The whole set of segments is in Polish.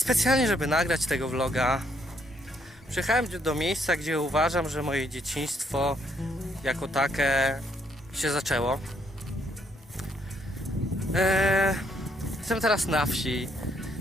specjalnie, żeby nagrać tego vloga, przyjechałem do miejsca, gdzie uważam, że moje dzieciństwo jako takie się zaczęło. Eee, jestem teraz na wsi.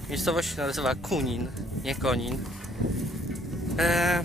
Miejscowość się nazywa Kunin, nie Konin. Eee,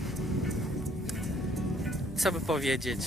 co by powiedzieć?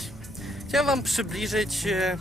Chciałem Wam przybliżyć e,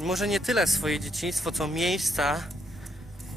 może nie tyle swoje dzieciństwo, co miejsca,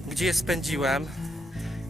gdzie je spędziłem.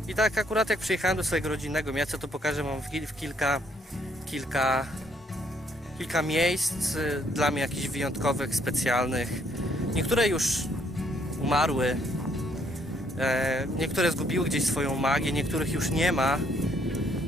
I tak akurat jak przyjechałem do swojego rodzinnego miasta, to pokażę Wam w, kil- w kilka, kilka, kilka miejsc y, dla mnie jakichś wyjątkowych, specjalnych. Niektóre już umarły, e, niektóre zgubiły gdzieś swoją magię, niektórych już nie ma.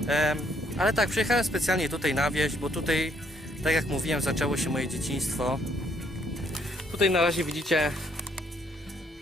E, ale tak, przyjechałem specjalnie tutaj na wieś, bo tutaj, tak jak mówiłem, zaczęło się moje dzieciństwo. Tutaj na razie widzicie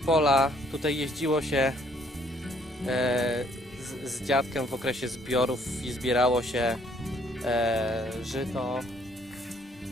pola, tutaj jeździło się e, z, z dziadkiem w okresie zbiorów i zbierało się e, żyto.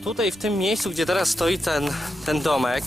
Tutaj w tym miejscu, gdzie teraz stoi ten, ten domek,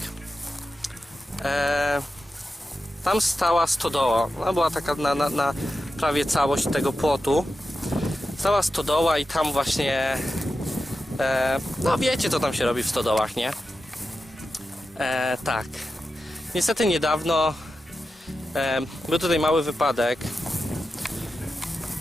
e, tam stała stodoła. Ona była taka na, na, na prawie całość tego płotu. Stała stodoła i tam właśnie e, no wiecie co tam się robi w stodołach, nie? E, tak. Niestety niedawno E, był tutaj mały wypadek,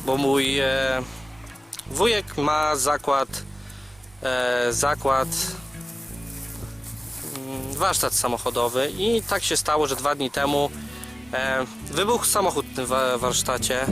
bo mój e, wujek ma zakład, e, zakład, mm, warsztat samochodowy i tak się stało, że dwa dni temu e, wybuchł samochód w tym wa- warsztacie.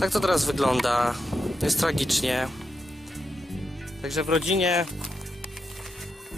Tak to teraz wygląda. Jest tragicznie. Także w rodzinie,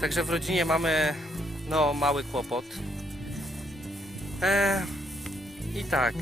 także w rodzinie mamy no mały kłopot. E, I tak.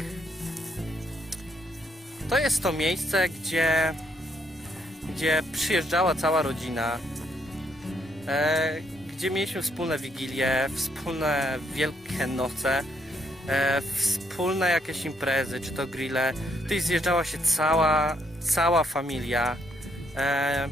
To jest to miejsce, gdzie, gdzie przyjeżdżała cała rodzina. E, gdzie mieliśmy wspólne wigilie, wspólne wielkie noce, e, wspólne jakieś imprezy, czy to grille. Tutaj zjeżdżała się cała, cała familia. E,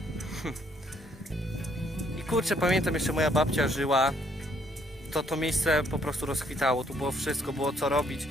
I kurczę, pamiętam jeszcze moja babcia żyła to to miejsce po prostu rozkwitało. Tu było wszystko, było co robić.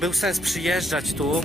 Był sens przyjeżdżać tu.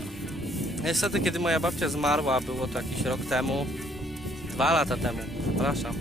Niestety, kiedy moja babcia zmarła, było to jakiś rok temu, dwa lata temu, przepraszam,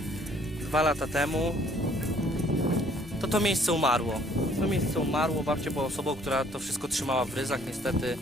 dwa lata temu, to to miejsce umarło. To miejsce umarło, babcia była osobą, która to wszystko trzymała w ryzach, niestety.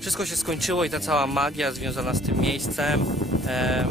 Wszystko się skończyło i ta cała magia związana z tym miejscem. E,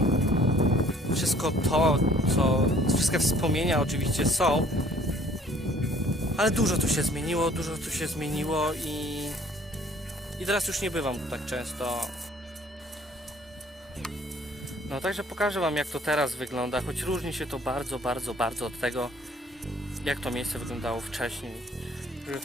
wszystko to, co. Wszystkie wspomnienia oczywiście są, ale dużo tu się zmieniło, dużo tu się zmieniło i, i teraz już nie bywam tu tak często. No także pokażę Wam jak to teraz wygląda, choć różni się to bardzo, bardzo, bardzo od tego jak to miejsce wyglądało wcześniej.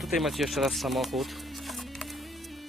Tutaj macie jeszcze raz samochód,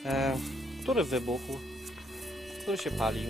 e, który wybuchł, który się palił.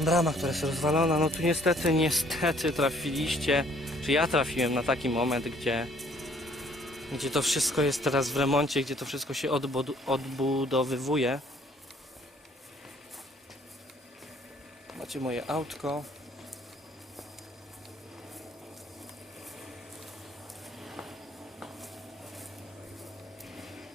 Brama, która jest rozwalona, no tu niestety, niestety trafiliście, czy ja trafiłem na taki moment, gdzie, gdzie to wszystko jest teraz w remoncie, gdzie to wszystko się odbudowywuje. Macie moje autko.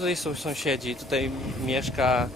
Tutaj są sąsiedzi, tutaj mieszka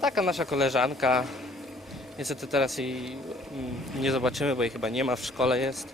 taka nasza koleżanka. Niestety teraz jej mm, nie zobaczymy, bo jej chyba nie ma, w szkole jest.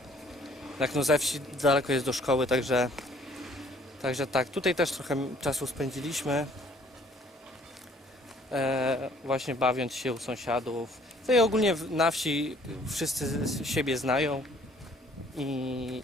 Jak no ze wsi daleko jest do szkoły, także, także tak, tutaj też trochę czasu spędziliśmy. E, właśnie bawiąc się u sąsiadów. Tutaj ogólnie w- na wsi wszyscy siebie znają i,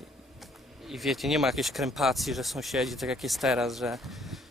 i wiecie, nie ma jakiejś krępacji, że sąsiedzi, tak jak jest teraz, że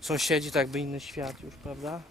sąsiedzi to jakby inny świat już, prawda?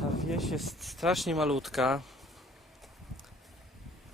Ta Wieś jest strasznie malutka.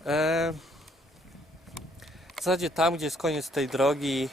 E, w zasadzie tam, gdzie jest koniec tej drogi,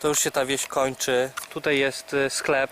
to już się ta wieś kończy. Tutaj jest e, sklep.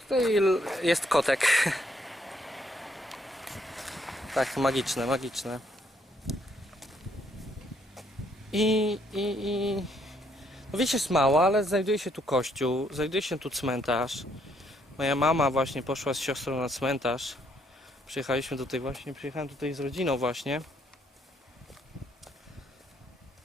Tutaj jest kotek. tak, magiczne, magiczne. I, i, i... No wieś jest mała, ale znajduje się tu kościół, znajduje się tu cmentarz. Moja mama właśnie poszła z siostrą na cmentarz. Przyjechaliśmy tutaj właśnie, przyjechałem tutaj z rodziną właśnie.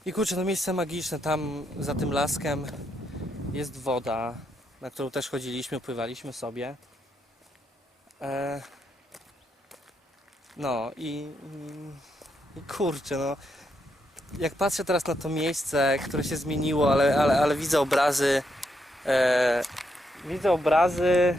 I kurczę, no miejsce magiczne, tam za tym laskiem jest woda, na którą też chodziliśmy, pływaliśmy sobie. E... No i, i, i kurczę, no jak patrzę teraz na to miejsce, które się zmieniło, ale, ale, ale widzę obrazy e, widzę obrazy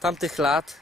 tamtych lat.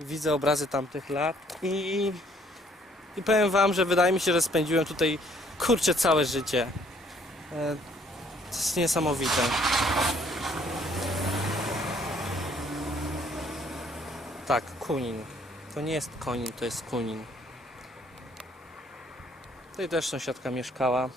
Widzę obrazy tamtych lat i, i powiem wam, że wydaje mi się, że spędziłem tutaj kurczę całe życie. E, to jest niesamowite. Tak, kunin. To nie jest konin, to jest kunin Tutaj też sąsiadka mieszkała.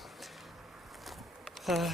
Ech.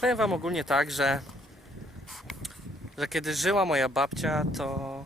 Powiem wam ogólnie tak, że że kiedy żyła moja babcia, to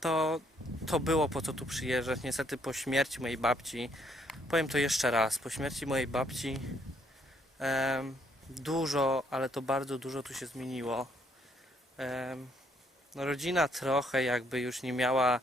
to to było po co tu przyjeżdżać. Niestety po śmierci mojej babci, powiem to jeszcze raz, po śmierci mojej babci em, dużo, ale to bardzo dużo tu się zmieniło. Em, no rodzina trochę jakby już nie miała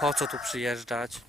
po co tu przyjeżdżać.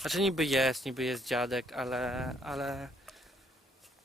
Znaczy niby jest, niby jest dziadek, ale, ale,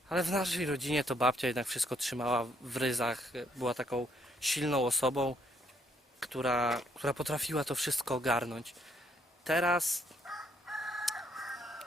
ale w naszej rodzinie to babcia jednak wszystko trzymała w ryzach. Była taką silną osobą, która, która potrafiła to wszystko ogarnąć. Teraz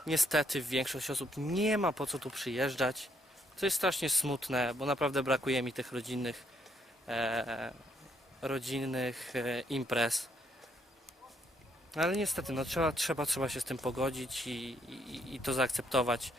niestety większość osób nie ma po co tu przyjeżdżać. Co jest strasznie smutne, bo naprawdę brakuje mi tych rodzinnych e, rodzinnych e, imprez. Ale niestety, no trzeba, trzeba, trzeba się z tym pogodzić i, i, i to zaakceptować.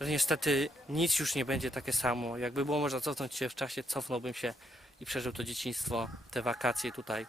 Niestety nic już nie będzie takie samo. Jakby było można cofnąć się w czasie, cofnąłbym się i przeżył to dzieciństwo, te wakacje tutaj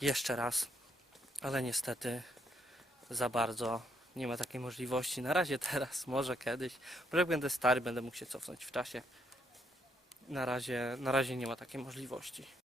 jeszcze raz. Ale niestety za bardzo nie ma takiej możliwości. Na razie teraz, może kiedyś. Może jak będę stary, będę mógł się cofnąć w czasie. Na razie, na razie nie ma takiej możliwości.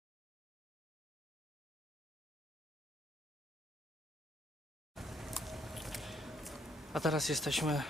A teraz jesteśmy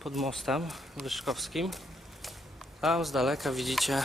pod mostem Wyszkowskim. Tam z daleka widzicie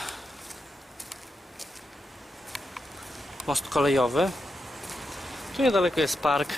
most kolejowy. Tu niedaleko jest park.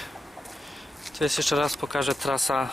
Tu jest jeszcze raz pokażę trasa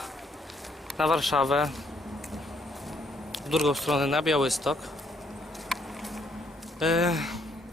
na Warszawę. W drugą stronę na Białystok. E,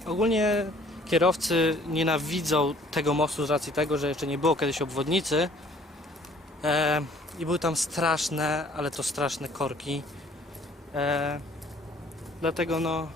ogólnie kierowcy nienawidzą tego mostu z racji tego, że jeszcze nie było kiedyś obwodnicy e, i były tam straszne, ale to straszne korki. E, dlatego no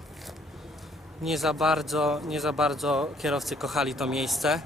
nie za bardzo, nie za bardzo kierowcy kochali to miejsce.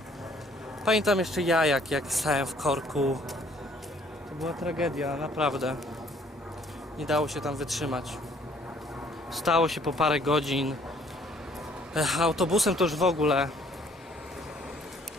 Pamiętam jeszcze ja, jak, jak stałem w korku. To była tragedia, naprawdę. Nie dało się tam wytrzymać. Stało się po parę godzin. Autobusem to już w ogóle.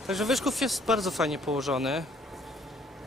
Także Wyszków jest bardzo fajnie położony.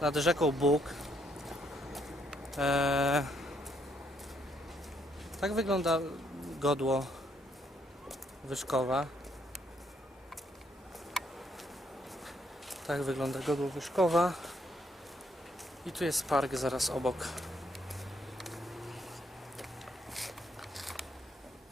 Nad rzeką Bóg. Eee, tak wygląda godło Wyszkowa. Tak wygląda godło Wyszkowa. I tu jest park zaraz obok.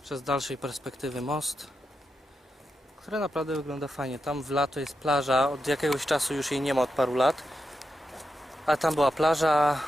Przez dalszej perspektywy most które naprawdę wygląda fajnie. Tam w lato jest plaża, od jakiegoś czasu już jej nie ma, od paru lat. A tam była plaża,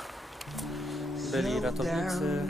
byli ratownicy,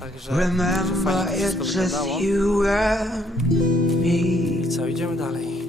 także, także fajnie wszystko just wyglądało. you and me. I co, idziemy dalej.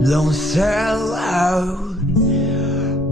Don't sell out.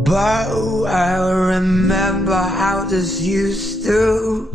But I remember how this used to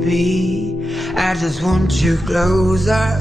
be. I just want you closer.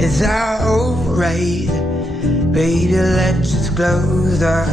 Is that alright? Baby, let's just closer.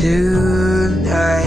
tonight.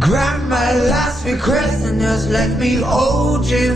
Grant my last request and just let me hold you.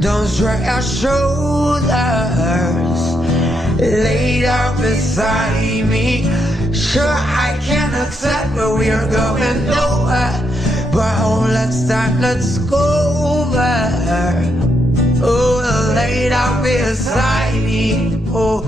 Don't shrug your shoulders. Lay down beside me. Sure, I can accept where we're going nowhere. But oh, let's start, let's go there. Oh, lay down beside me. Oh,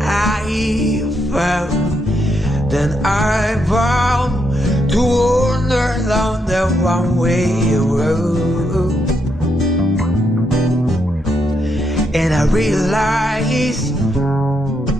I found. Then I bound to wander down the one way road. And I realized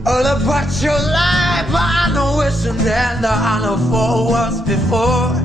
all about your life. I know it's an end, I know for once before.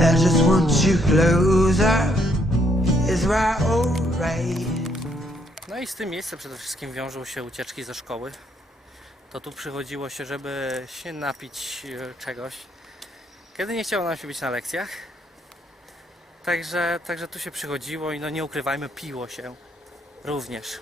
I just want you right, alright. No i z tym miejscem przede wszystkim wiążą się ucieczki ze szkoły. To tu przychodziło się, żeby się napić e, czegoś, kiedy nie chciało nam się być na lekcjach. Także, także tu się przychodziło i no nie ukrywajmy, piło się również.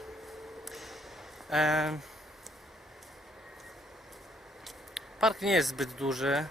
Park nie jest zbyt duży.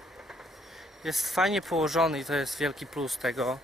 Jest fajnie położony i to jest wielki plus tego,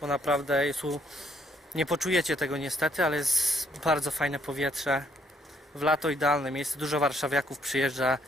bo naprawdę jest tu nie poczujecie tego niestety, ale jest bardzo fajne powietrze. W lato idealne miejsce. Dużo warszawiaków przyjeżdża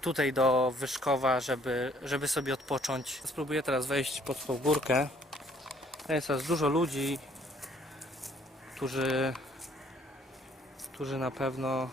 tutaj do Wyszkowa, żeby, żeby sobie odpocząć. Spróbuję teraz wejść pod tą górkę. Jest teraz dużo ludzi, którzy, którzy na pewno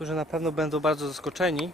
którzy na pewno będą bardzo zaskoczeni.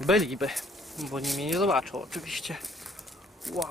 Byliby, bo nie mnie nie zobaczą oczywiście. Wow.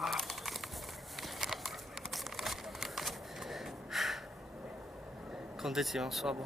Kondycję mam słabą.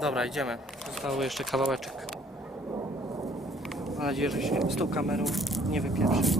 Dobra, idziemy. Zostało jeszcze kawałeczek. Mam nadzieję, że się z tą kamerą nie wypieprzy.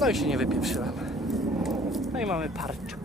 No i się nie wypieprzyłem. No i mamy parczek.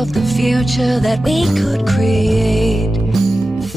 Of the future that we could create.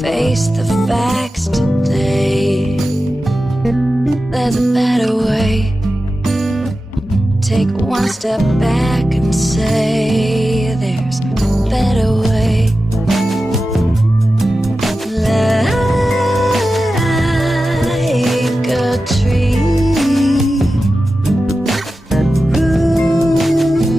Face the facts today there's a better way. Take one step back and say there's a better way.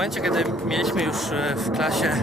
Momencie, kiedy mieliśmy już e, w klasie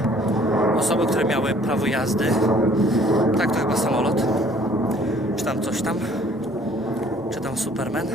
osoby, które miały prawo jazdy, tak to chyba samolot, czy tam coś tam, czy tam Superman.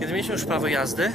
Kiedy mieliśmy już prawo jazdy,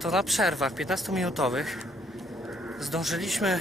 to na przerwach 15-minutowych zdążyliśmy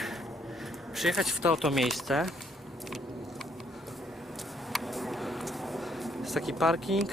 przyjechać w to oto miejsce. Jest taki parking.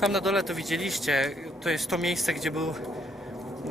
Tam na dole to widzieliście, to jest to miejsce, gdzie był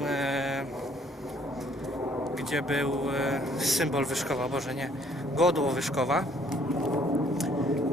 e, gdzie był e, symbol Wyszkowa, Boże nie, godło Wyszkowa.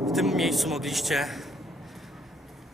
W tym miejscu mogliście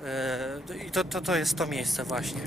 e, i to, to, to jest to miejsce właśnie.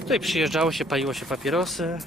Tutaj przyjeżdżało się, paliło się papierosy,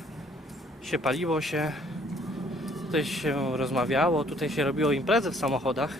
się paliło się, tutaj się rozmawiało, tutaj się robiło imprezy w samochodach.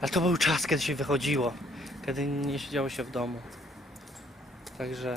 Ale to był czas, kiedy się wychodziło, kiedy nie siedziało się w domu. Także.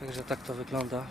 Także tak to wygląda.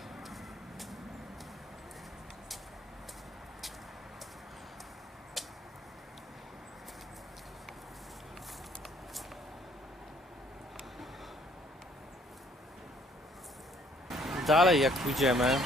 Dalej jak pójdziemy,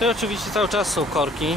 to oczywiście cały czas są korki.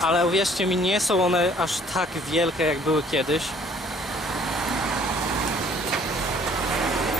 Ale uwierzcie mi, nie są one aż tak wielkie jak były kiedyś.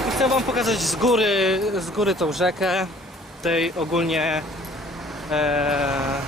I chcę wam pokazać z góry, z góry tą rzekę, tej ogólnie e,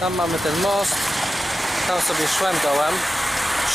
tam mamy ten most, tam sobie szłem dołem,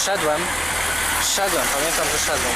szedłem szedłem, pamiętam, że szedłem.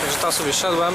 Także tam sobie szedłem.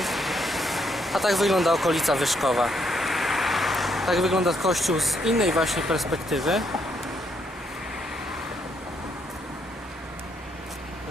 A tak wygląda okolica Wyszkowa. Tak wygląda kościół z innej właśnie perspektywy.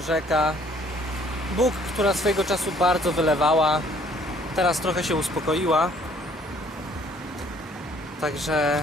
Rzeka. Bóg, która swojego czasu bardzo wylewała. Teraz trochę się uspokoiła. Także.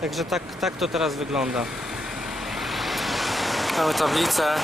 Także tak, tak to teraz wygląda. Mamy tablicę.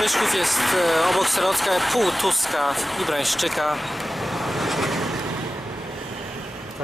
Wyszków jest e, obok Serocka, pół Tuska i Brańszczyka.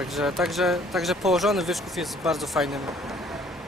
Także, także, także położony Wyszków jest w bardzo fajnym,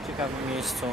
ciekawym miejscu.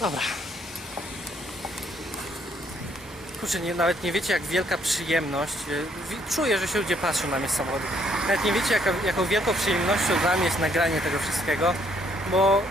Dobra. Kurczę, nie, nawet nie wiecie jak wielka przyjemność. wi- Czuję, że się ludzie patrzą na mnie z samochodu. Nawet nie wiecie jaka, jaką wielką przyjemnością dla mnie jest nagranie tego wszystkiego, bo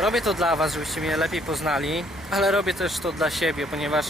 robię to dla was, żebyście mnie lepiej poznali, ale robię też to dla siebie, ponieważ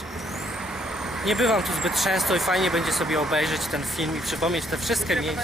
nie bywam tu zbyt często i fajnie będzie sobie obejrzeć ten film i przypomnieć te wszystkie miejsca.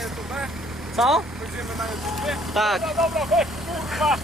Co? Będziemy na YouTube? Tak. No dobra, weź, kurwa!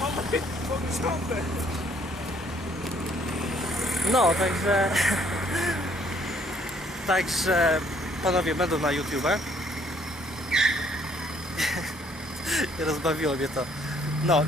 Mamy początek. No, także. Także panowie będą na YouTube. Rozbawiło mnie to. No i,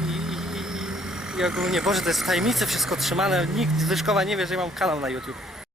i, i- ogólnie, Boże, to jest w tajemnicy wszystko trzymane. Nikt z Wyszkowa nie wie, że ja mam kanał na YouTube.